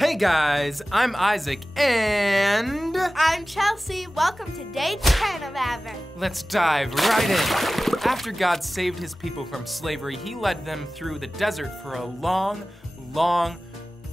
Hey guys, I'm Isaac and I'm Chelsea. Welcome to day 10 of Advent. let's dive right in. After God saved his people from slavery, he led them through the desert for a long, long,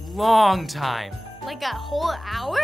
long time. Like a whole hour?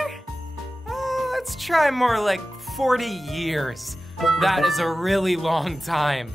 Uh, let's try more like 40 years. That is a really long time.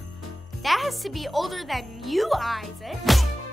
That has to be older than you, Isaac.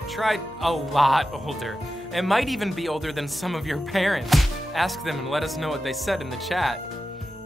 Tried a lot older. It might even be older than some of your parents. Ask them and let us know what they said in the chat.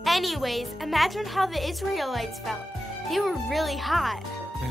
Anyways, imagine how the Israelites felt. They were really hot.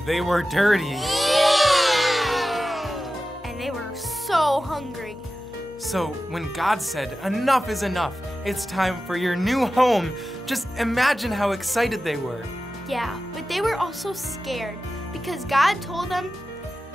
They were dirty. Yeah! And they were so hungry. So when God said, enough is enough, it's time for your new home, just imagine how excited they were. Yeah, but they were also scared because God told them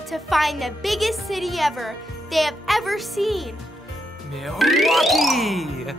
to find the biggest city ever they have ever seen. Milwaukee!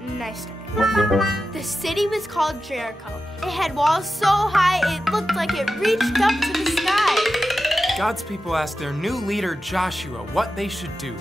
Nice try. The city was called Jericho. It had walls so high it looked like it reached up to the sky. God's people asked their new leader Joshua what they should do.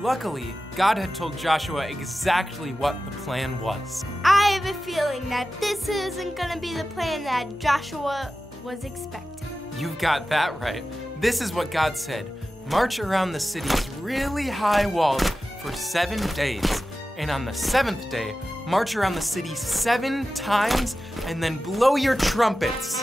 Luckily, God had told Joshua exactly what the plan was. I have a feeling that this isn't gonna be the plan that Joshua was expecting. You've got that right. This is what God said March around the city's really high walls for seven days. And on the seventh day, march around the city seven times and then blow your trumpets.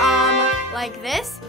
Um, like this?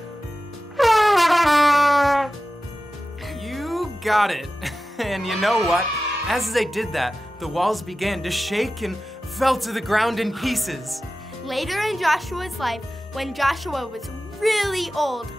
You got it. And you know what? As they did that, the walls began to shake and fell to the ground in pieces. Later in Joshua's life, when Joshua was really old,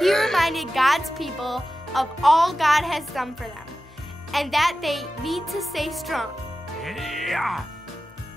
he reminded God's people of all God has done for them and that they need to stay strong. Yeah.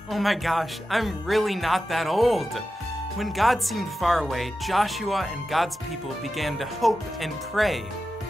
Oh my gosh, I'm really not that old. When God seemed far away, Joshua and God's people began to hope and pray.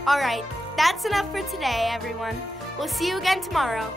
All right, that's enough for today, everyone. We'll see you again tomorrow.